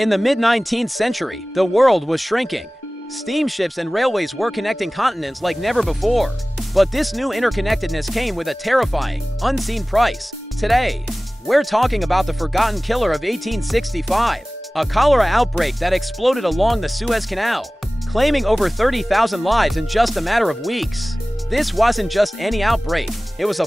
In the mid-19th century, the world was shrinking. Steamships and railways were connecting continents like never before. But this new interconnectedness came with a terrifying, unseen price. Today, we're talking about the forgotten killer of 1865, a cholera outbreak that exploded along the Suez Canal, claiming over 30,000 lives in just a matter of weeks. This wasn't just any outbreak, it was a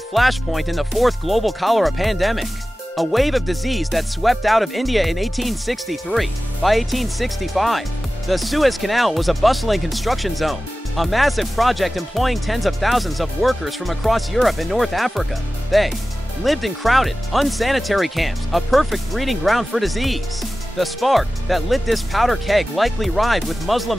flashpoint in the fourth global cholera pandemic a wave of disease that swept out of India in 1863. By 1865, the Suez Canal was a bustling construction zone, a massive project employing tens of thousands of workers from across Europe and North Africa. They lived in crowded, unsanitary camps, a perfect breeding ground for disease. The spark that lit this powder keg likely arrived with Muslim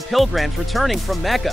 pilgrims returning from Mecca,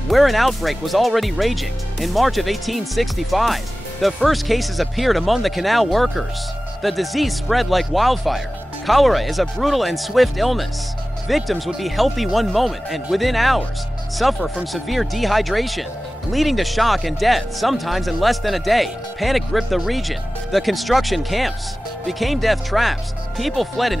where an outbreak was already raging. In March of 1865, the first cases appeared among the canal workers. The disease spread like wildfire. Cholera is a brutal and swift illness. Victims would be healthy one moment and, within hours, suffer from severe dehydration, leading to shock and death, sometimes in less than a day. Panic gripped the region. The construction camps became death traps. People fled in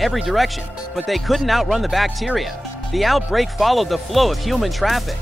every direction, but they couldn't outrun the bacteria. The outbreak followed the flow of human traffic,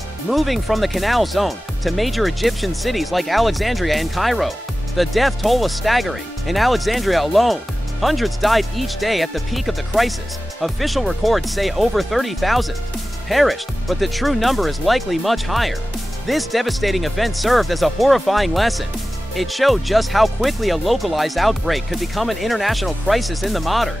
moving from the canal zone to major Egyptian cities like Alexandria and Cairo. The death toll was staggering. In Alexandria alone, hundreds died each day at the peak of the crisis. Official records say over 30,000 perished, but the true number is likely much higher. This devastating event served as a horrifying lesson. It showed just how quickly a localized outbreak could become an international crisis in the modern,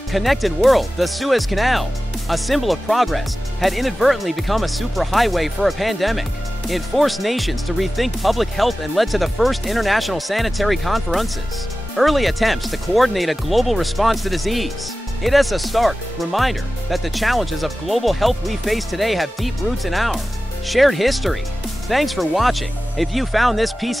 connected world. The Suez Canal, a symbol of progress, had inadvertently become a superhighway for a pandemic. It forced nations to rethink public health and led to the first international sanitary conferences. Early attempts to coordinate a global response to disease. It is a stark reminder that the challenges of global health we face today have deep roots in our shared history. Thanks for watching. If you found this piece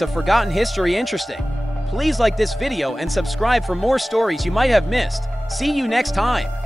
of forgotten history interesting, please like this video and subscribe for more stories you might have missed. See you next time.